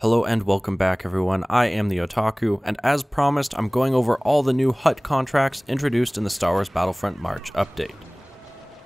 Hello and welcome back everyone, I am the Otaku, and as promised, I'm going over all the new Hutt contracts introduced in the Star Wars Battlefront March update.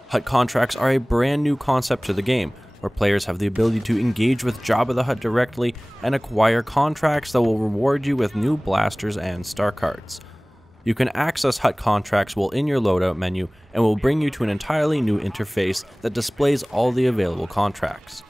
Hutt contracts are a brand new concept to the game, where players have the ability to engage with Jabba the Hutt directly and acquire contracts that will reward you with new blasters and star cards. You can access Hutt contracts while in your loadout menu and will bring you to an entirely new interface that displays all the available contracts.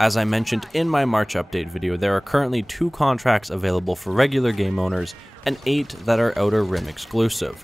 As I mentioned in my March update video, there are currently two contracts available for regular game owners and eight that are Outer Rim exclusive.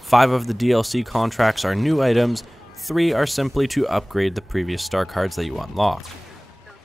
Five of the DLC contracts are new items, three are simply to upgrade the previous star cards that you unlock.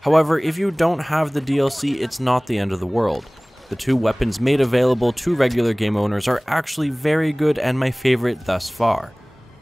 However, if you don't have the DLC, it's not the end of the world. The two weapons made available to regular game owners are actually very good and my favorite thus far.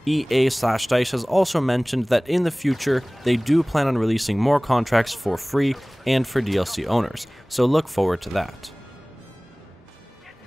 EA slash DICE has also mentioned that in the future, they do plan on releasing more contracts for free and for DLC owners, so look forward to that.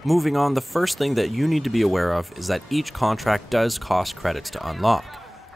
Moving on, the first thing that you need to be aware of is that each contract does cost credits to unlock.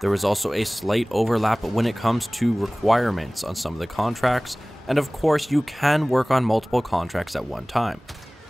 There is also a slight overlap when it comes to requirements on some of the contracts, and of course you can work on multiple contracts at one time.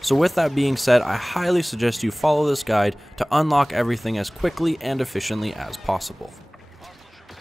So with that being said, I highly suggest you follow this guide to unlock everything as quickly and efficiently as possible.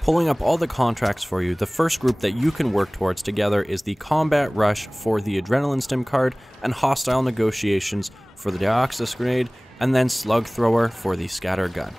Pulling up all the contracts for you, the first group that you can work towards together is the Combat Rush for the Adrenaline Stim card and Hostile Negotiations for the Dioxis Grenade, and then Slug Thrower for the Scatter Gun.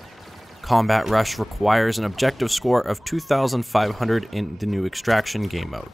Combat Rush requires an objective score of 2500 in the new Extraction game mode.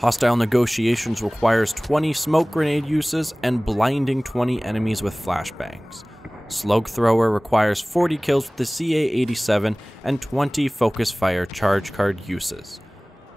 Hostile Negotiations requires 20 smoke grenade uses and blinding 20 enemies with flashbangs. Slug Thrower requires 40 kills with the CA-87 and 20 focus fire charge card uses.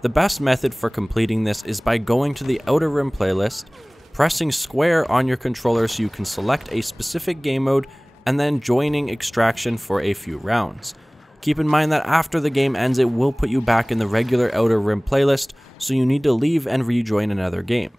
The best method for completing this is by going to the Outer Rim playlist, pressing square on your controller so you can select a specific game mode, and then joining Extraction for a few rounds. Keep in mind that after the game ends it will put you back in the regular Outer Rim playlist, so you need to leave and rejoin another game.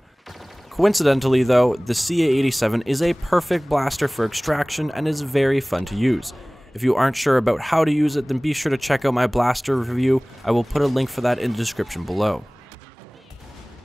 Coincidentally though, the CA-87 is a perfect blaster for extraction and is very fun to use. If you aren't sure about how to use it, then be sure to check out my blaster review, I will put a link for that in the description below.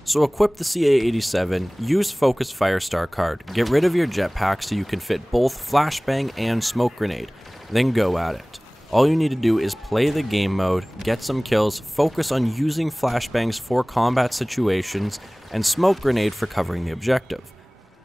So equip the CA-87, use Focus Fire Star card, get rid of your jetpack so you can fit both Flashbang and Smoke Grenade, then go at it. All you need to do is play the game mode, get some kills, focus on using flashbangs for combat situations, and smoke grenade for covering the objective.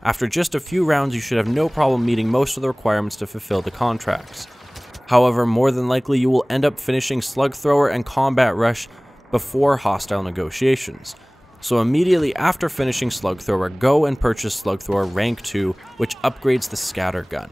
After just a few rounds you should have no problem meeting most of the requirements to fulfill the contracts. However, more than likely you will end up finishing Slug Thrower and Combat Rush before hostile negotiations. So immediately after finishing Slug Thrower, go and purchase Slug Thrower Rank 2, which upgrades the Scatter Gun.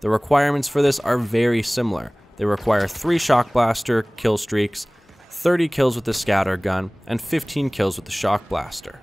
The requirements for this are very similar. They require 3 Shock Blaster kill streaks, 30 kills with the Scatter Gun, and 15 kills with the Shock Blaster.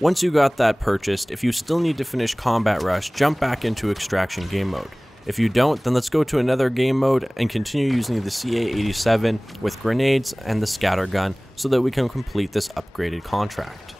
Once you got that purchased, if you still need to finish Combat Rush, jump back into Extraction game mode. If you don't, then let's go to another game mode and continue using the CA-87 with grenades and the scatter gun so that we can complete this upgraded contract.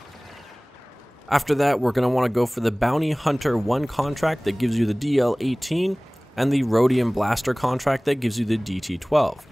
After that, we're going to want to go for the Bounty Hunter 1 contract that gives you the DL-18 and the Rhodium Blaster contract that gives you the DT-12.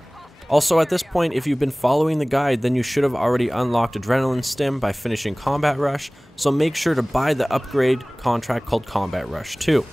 Also at this point, if you've been following the guide, then you should have already unlocked Adrenaline Stim by finishing Combat Rush, so make sure to buy the upgrade contract called Combat Rush 2.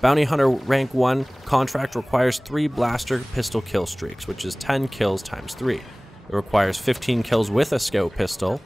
Bounty Hunter Rank 1 contract requires 3 blaster pistol kill streaks, which is 10 kills times 3. It requires 15 kills with a scout pistol,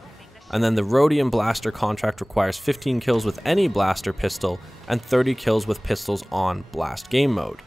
and then the Rhodium Blaster contract requires 15 kills with any blaster pistol and 30 kills with pistols on blast game mode.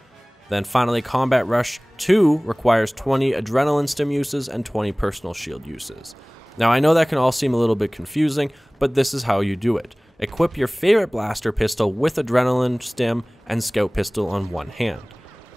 Then finally Combat Rush 2 requires 20 Adrenaline Stim uses and 20 Personal Shield uses. Now I know that can all seem a little bit confusing, but this is how you do it. Equip your favorite blaster pistol with Adrenaline Stim and Scout Pistol on one hand.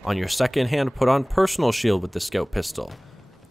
On your second hand, put on Personal Shield with the Scout Pistol.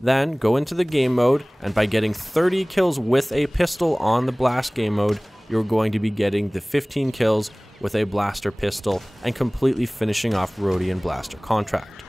Then go into the game mode, and by getting 30 kills with a pistol on the blast game mode, you're going to be getting the 15 kills with a blaster pistol and completely finishing off Rhodium Blaster contract.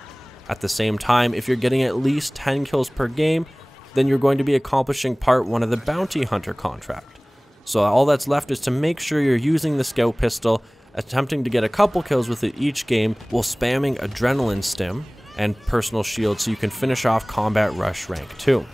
At the same time, if you're getting at least 10 kills per game, then you're going to be accomplishing part 1 of the Bounty Hunter contract. So all that's left is to make sure you're using the Scout Pistol, attempting to get a couple kills with it each game while spamming Adrenaline Stim, and personal shield so you can finish off Combat Rush rank 2.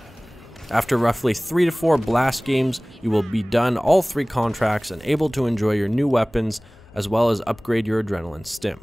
After roughly 3 to 4 blast games, you will be done all 3 contracts and able to enjoy your new weapons as well as upgrade your adrenaline stim.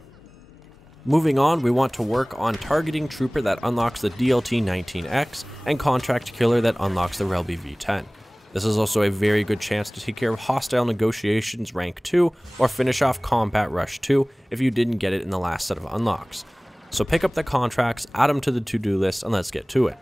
Moving on, we want to work on Targeting Trooper that unlocks the DLT 19X and Contract Killer that unlocks the Relby V10. This is also a very good chance to take care of Hostile Negotiations Rank 2 or finish off Combat Rush 2 if you didn't get it in the last set of unlocks. So pick up the contracts, add them to the to-do list, and let's get to it.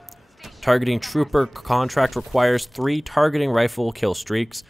Targeting Trooper contract requires 3 targeting rifle kill streaks,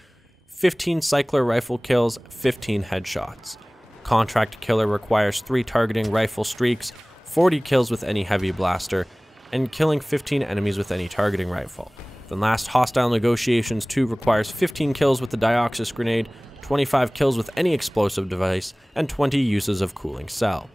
15 cycler rifle kills, 15 headshots. Contract Killer requires 3 targeting rifle streaks, 40 kills with any heavy blaster, and killing 15 enemies with any targeting rifle. Then last Hostile Negotiations 2 requires 15 kills with the Dioxis Grenade, 25 kills with any explosive device, and 20 uses of Cooling Cell.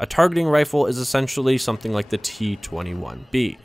A targeting rifle is essentially something like the T-21B,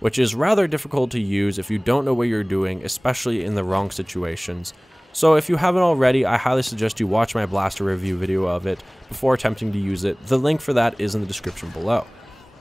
which is rather difficult to use if you don't know what you're doing, especially in the wrong situations, so if you haven't already, I highly suggest you watch my blaster review video of it before attempting to use it. The link for that is in the description below.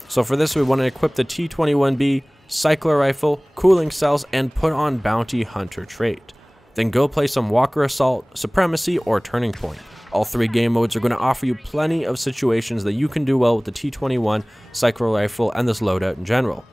So for this, we want to equip the T21B, Cycler Rifle, Cooling Cells, and put on Bounty Hunter trait. Then go play some Walker Assault, Supremacy, or Turning Point. All three game modes are going to offer you plenty of situations that you can do well with the T21, Cycler Rifle, and this loadout in general.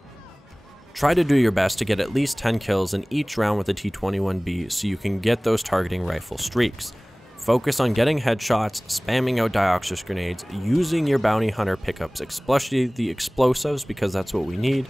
Try to do your best to get at least 10 kills in each round with the T21B so you can get those targeting rifle streaks. Focus on getting headshots, spamming out Dioxis grenades, using your bounty hunter pickups, especially the explosives because that's what we need,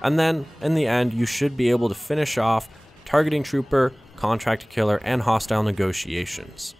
and then in the end you should be able to finish off targeting trooper, contract killer, and hostile negotiations.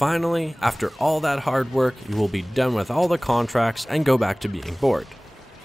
Finally, after all that hard work, you will be done with all the contracts and go back to being bored.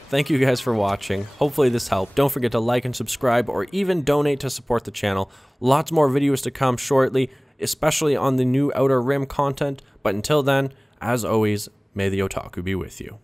Thank you guys for watching. Hopefully this helped. Don't forget to like and subscribe or even donate to support the channel. Lots more videos to come shortly, especially on the new Outer Rim content. But until then, as always, may the otaku be with you.